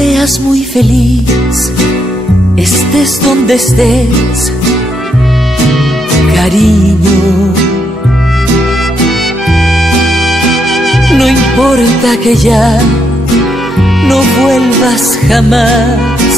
seas muy feliz, estés donde estés, cariño. No importa que ya no vuelvas jamás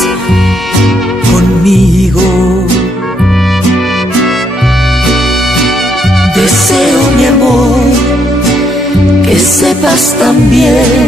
conmigo. Deseo mi amor que sepas también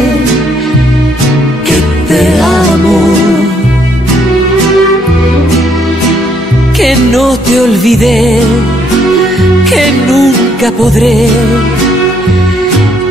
No te olvidé, que nunca podré,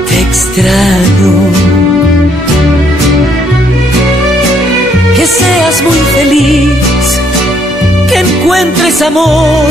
te extraño. Que seas muy feliz, que encuentres amor,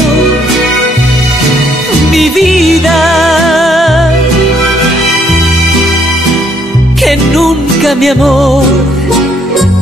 mi vida. Que nunca mi amor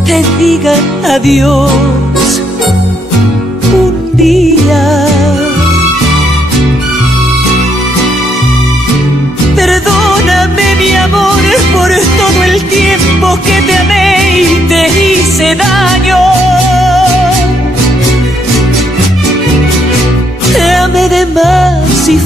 te diga adiós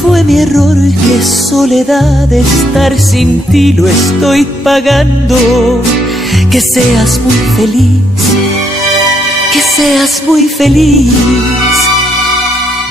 fue mi error que soledad estar sin ti lo estoy pagando. Que seas muy feliz, que seas muy feliz,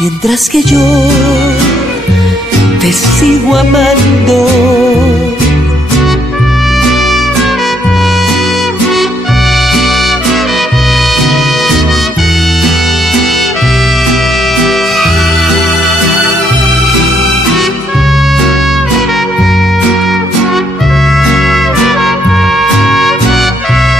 mientras que yo te sigo amando.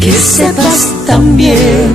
Que sepas también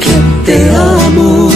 que te amo.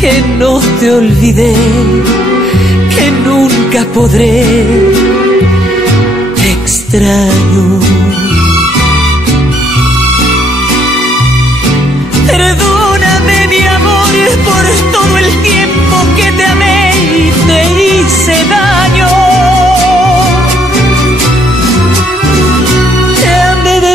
Que no te olvidé, que nunca podré, te extraño.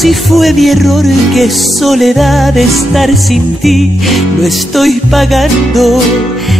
si fue mi error que soledad estar sin ti, no estoy pagando.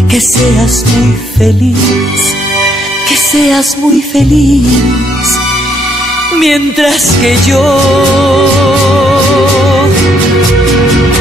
Que seas muy feliz, que seas muy feliz, mientras que yo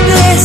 te